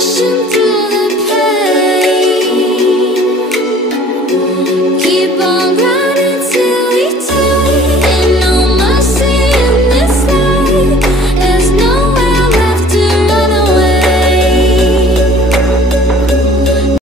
Listen